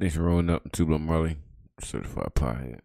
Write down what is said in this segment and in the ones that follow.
Thanks for rolling up TwoBlunt Marley, certified pie.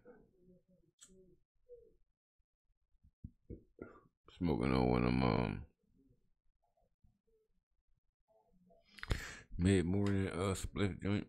Smoking on one of them um, mid morning uh split joint.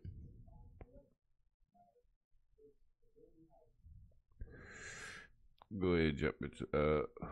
Go ahead, jump into uh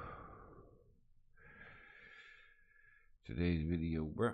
today's video, bro.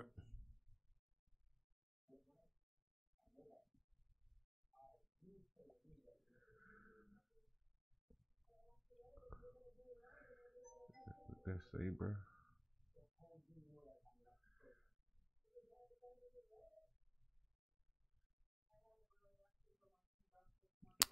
Say, bro?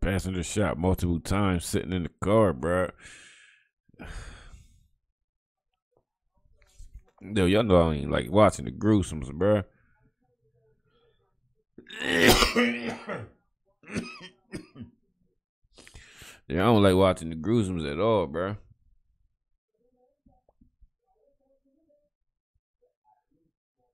Passenger shot multiple times sitting in the car, bro. Yo, y'all know I ain't like watching the gruesomes, bro. yeah, I don't like watching the gruesomes at all, bro.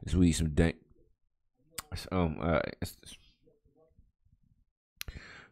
Let's weed some dank. Um, uh,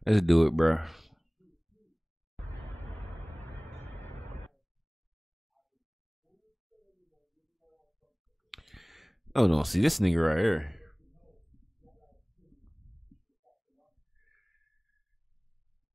let's, do it, bro. Oh no, see this nigga right here.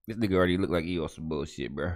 This nigga already look like he on some bullshit, bro.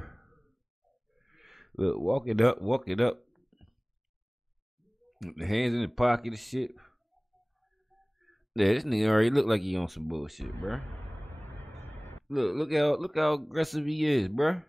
Look, walk it up, walk it up. The hands in the pocket and shit. Yeah, this nigga already look like he on some bullshit, bro. Look, look how look how aggressive he is, bro.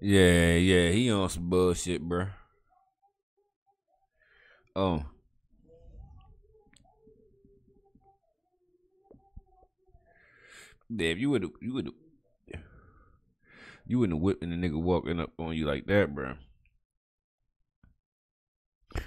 Yeah, yeah, he on some bullshit, bro. Oh. Damn, you would you would you wouldn't have whipping the nigga walking up on you like that, bro.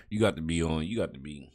You got to be on. You got to be.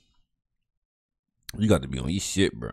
You got to be on your shit, bro.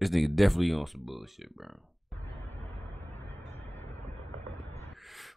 This nigga definitely on some bullshit, bro.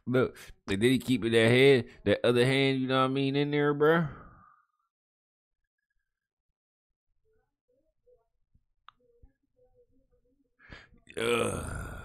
Look, did he keep it that head, that other hand, you know what I mean, in there, bro? Ugh.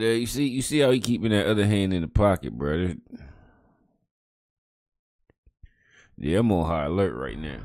Yeah, you see, you see how he keeping that other hand in the pocket, bro. Yeah, I'm on high alert right now.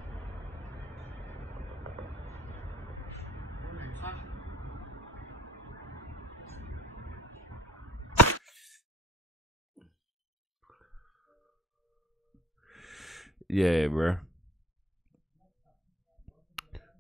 Yeah, bro.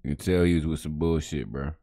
You can tell he was with some bullshit, bro.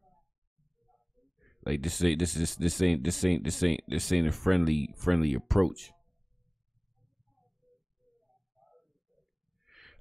Like this ain't this is this ain't this ain't this ain't this ain't a friendly friendly approach.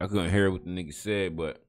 I couldn't hear what the nigga said, but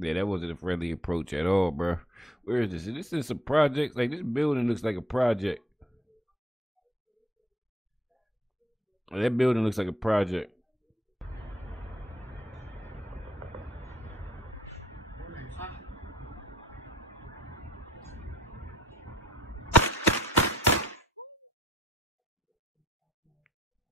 yeah, that wasn't a friendly approach at all, bro. Where is this? This is a project. Like this building looks like a project. That building looks like a project.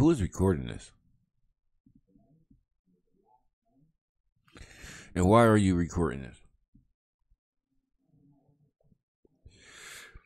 Who is recording this? And why are you recording this?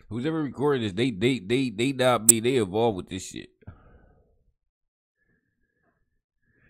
Who's ever recording this, they they they they not me. They involved with this shit.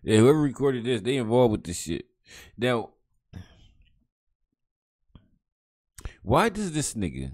Yeah, whoever recorded this, they involved with this shit. Now, why does this nigga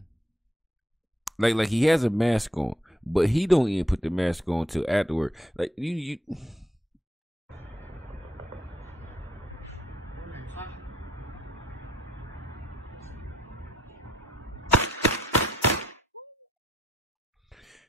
like like he has a mask on, but he don't even put the mask on till afterward? Like you you.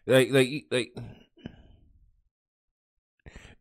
Like, like, like,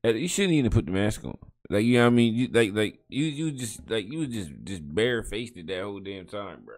You shouldn't even put the mask on. Like you know what I mean? You, like like you you just like you just just barefaced it that whole damn time, bro.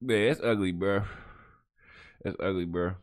Yeah, that's ugly, bro. That's ugly, bro.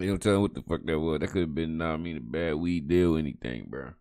You don't tell what the fuck that was. That could have been, nah, I mean, a bad weed deal, anything, bro.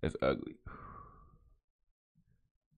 That's ugly.